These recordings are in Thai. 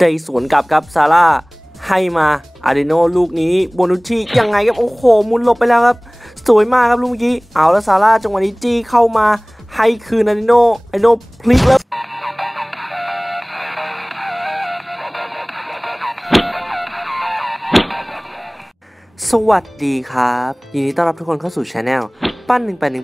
ได้สวนกลับครับซาร่าให้มาอาเดโนลูกนี้โบนุชชียังไงครับโอ้โหมุนหลบไปแล้วครับ สวยมากครับลูกเมื่อกี้เอาแล้วซาร่าจังหวะนี้จี้เข้ามาให้คืนอาเดโนอาเดโนพลิกแล้วสวัสดีครับยินดีต้อนรับทุกคนเข้าสู่ช anel ปั้น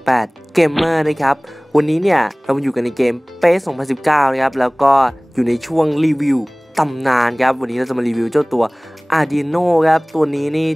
1818 Gamer นะครับ วันนี้เนี่ย เรามาอยู่กันในเกม p a c e 2019 นะครับ แล้วก็อยู่ในช่วงรีวิว ตำนานครับวันนี้เราจะมารีวิวเจ้าตัว Ardino ครับตัวนี้นี่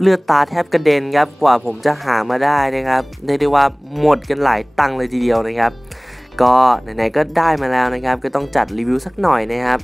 เลือดตาแทบกระเด็นครับกว่าผมจะหามาได้นะครับเรียกได้ว่าหมดกันหลายตังเลยทีเดียวนะครับ ก็ไหนๆก็ได้มาแล้วนะครับ ก็ต้องจัดรีวิวสักหน่อยนะครับ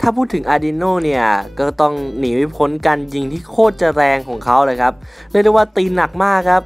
ถ้าพูดถึง Ardino เนี่ย ก็ต้องหนีไม่พ้นการยิงที่โคตรจะแรงของเขาเลยครับ เรียกได้ว่าตีหนักมากครับ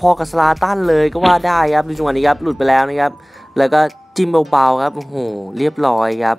พอๆกับสลาตันเลยก็ว่าได้ครับดูจังหวะนี้ครับหลุดไปแล้วนะครับ แล้วก็จิ้มเบาๆครับโอ้โหเรียบร้อยครับ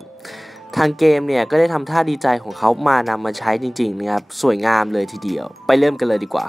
ทางเกมเนี่ยก็ได้ทำท่าดีใจของเขามานำมาใช้จริงๆนะครับสวยงามเลยทีเดียว ไปเริ่มกันเลยดีกว่า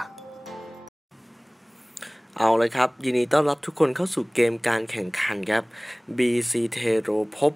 เอาเลยครับ ยินดีต้อนรับทุกคนเข้าสู่เกมการแข่งขันครับ BC t e r o พบ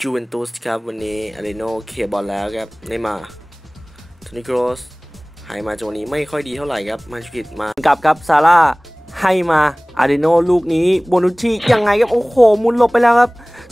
จูเวนตุสครับ วันนี้อาริโนเคลียร์บอลแล้วครับในมาโทนิโครสหายมาจังหวะนี้ไม่ค่อยดีเท่าไหร่ครับ มาชุกิตมากลับครับซาร่า ให้มาอาริโนลูกนี้โบนุชชียังไงครับ โอ้โห มุนหลบไปแล้วครับ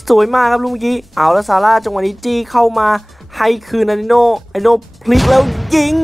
สวยมากครับลูกเมื่อกี้ เอาแล้วซาร่าจังหวะนี้จี้เข้ามาให้คืนอาริโนอาริโนพลิกแล้วยิง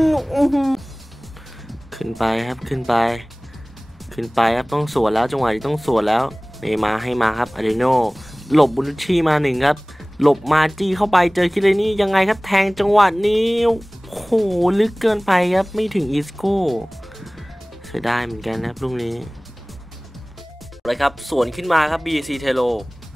ขึ้นไปครับขึ้นไป ขึ้นไปครับต้องสวนแล้วจังหวะนี้ต้องสวนแล้วเนมาให้มาครับอาริโนหลบบุนุชชีมาหนึ่งครับ หลบมาจี้เข้าไปเจอคิเลนี่ยังไงครับแทงจังหวะนี้โอ้โหลึกเกินไปครับไม่ถึงอีสโก้ เสียดายเหมือนกันนะครับลูกนี้เลยครับสวนขึ้นมาครับ BC เทโล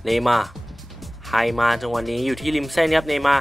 เนมาไฮมาจังหวะนี้อยู่ที่ริมเส้นครับเนมา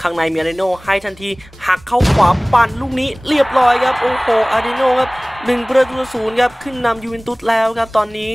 ข้างในมีอาริโนให้ทันทีหักเข้าขวาปั่นลูกนี้เรียบร้อยครับโอ้โหอาริโนครับหนึ่งประตูต่อศูนย์ครับขึ้นนำยูเวนตุสแล้วครับตอนนี้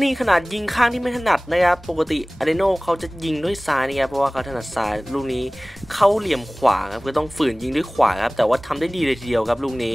นี่ขนาดยิงข้างที่ไม่ถนัดนะครับปกติอาเดโนเขาจะยิงด้วยซ้ายนะครับเพราะว่าเขาถนัดซ้ายลูกนี้เข้าเหลี่ยมขวาครับก็ต้องฝืนยิงด้วยขวาครับแต่ว่าทำได้ดีเลยทีเดียวครับลูกนี้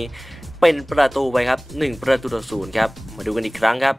เป็นประตูไปครับ 1 ประตูต่อศูนย์ครับ มาดูกันอีกครั้งครับ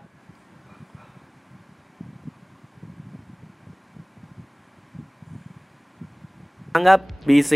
ครั้งครับ BC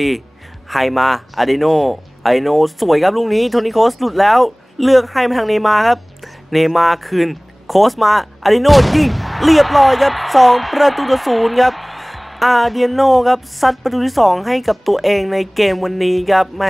ไฮมาอาเดโนไอโนสวยครับลูกนี้โทนี่โคสหลุดแล้ว เลือกให้มาทางเนมาครับ เนมาคืนโคสมาอาริโนยิงเรียบร้อยครับ 2 ประตูต่อศูนย์ครับ อาเดียโนครับซัดประตูที่ 2 ให้กับตัวเองในเกมวันนี้ครับแหม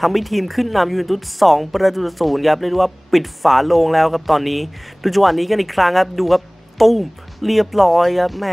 ทำให้ทีมขึ้นนำยูเวนตุส2ประตูต่อศูนย์ครับเรียกว่าปิดฝาโลงแล้วครับตอนนี้ ดูจังหวะนี้กันอีกครั้งครับดูครับตุ้มเรียบร้อยครับแหม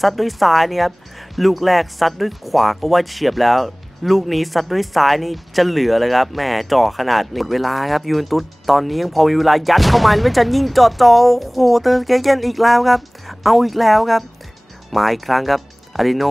ซัดด้วยซ้ายนี่ครับลูกแรกซัดด้วยขวาก็ว่าเฉียบแล้ว ลูกนี้ซัดด้วยซ้ายนี่จะเหลือเลยครับแหมจ่อขนาดหมดเวลาครับยูเวนตุสตอนนี้ยังพอมีเวลายัดเข้ามาไม่จันยิ่งจ่อจ่อโอ้โหเตอร์เกเกนอีกแล้วครับ เอาอีกแล้วครับมาอีกครั้งครับ อาริโน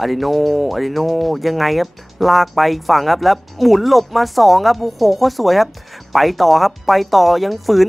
อาริโนอาริโนยังไงครับ ลากไปอีกฝั่งครับ แล้วหมุนหลบมาสองครับ โอ้โหโคตรสวยครับ ไปต่อครับ ไปต่อยังฝืน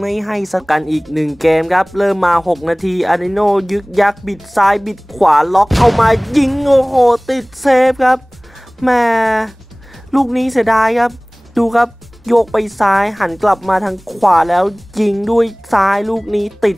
ไม่ให้สกันอีกหนึ่งเกมครับ เริ่มมา 6 นาทีอาริโนยึกยักบิดซ้ายบิดขวาล็อกเข้ามายิง โอ้โห ติดเซฟครับแม่ลูกนี้เสียดายครับ ดูครับ โยกไปซ้ายหันกลับมาทางขวาแล้วยิงด้วยซ้ายลูกนี้ติด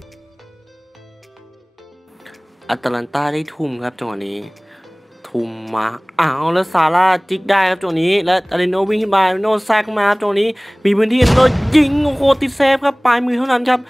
อัตแลนตาได้ทุ่มครับจังหวะนี้ ทุ่มมาอ้าวแล้วซาร่าจิกได้ครับจังหวะนี้ และอาริโนวิ่งขึ้นมาอาริโนแซกมาครับจังหวะนี้ มีพื้นที่อาริโนยิงโอ้โหติดเซฟครับปลายมือเท่านั้นครับ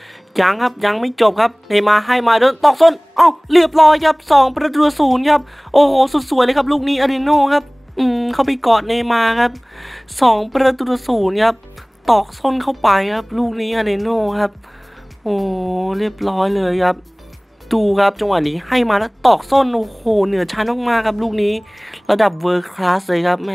ยังครับยังไม่จบครับเนมาให้มาเดินตอกส้นเอ้าเรียบร้อยครับสองประตูศูนย์ครับโอ้โหสุดสวยเลยครับลูกนี้อาริโนครับอืมเข้าไปกอดเนมาครับสองประตูศูนย์ครับตอกส้นเข้าไปครับ ลูกนี้อาริโนครับ โอ้เรียบร้อยเลยครับ ดูครับจังหวะนี้ให้มาแล้วตอกส้นโอ้โหเหนือชั้นมากๆครับลูกนี้ ระดับเวอร์คลาสเลยครับแหม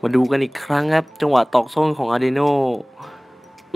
มาดูกันอีกครั้งครับ จังหวะตอกส้นของอาร์เดโน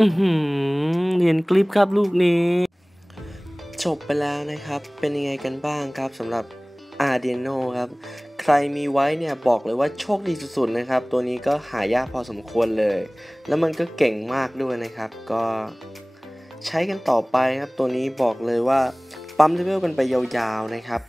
อือหือเรียนคลิปครับลูกนี้ จบไปแล้วนะครับ เป็นยังไงกันบ้างครับสำหรับอาร์เดโนครับ ใครมีไว้เนี่ยบอกเลยว่าโชคดีสุดๆนะครับ ตัวนี้ก็หายากพอสมควรเลย แล้วมันก็เก่งมากด้วยนะครับ ก็ ใช้กันต่อไปครับ ตัวนี้บอกเลยว่าปั๊มเลเวลกันไปยาวๆนะครับ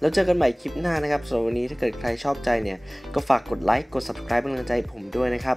แล้วเจอกันใหม่คลิปหน้านะครับสำหรับวันนี้ถ้าเกิดใครชอบใจเนี่ย ก็ฝากกดไลค์กด subscribe เป็นกำลังใจให้ผมด้วยนะครับ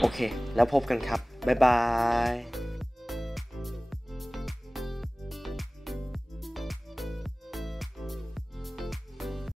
โอเค แล้วพบกันครับ บ๊ายบาย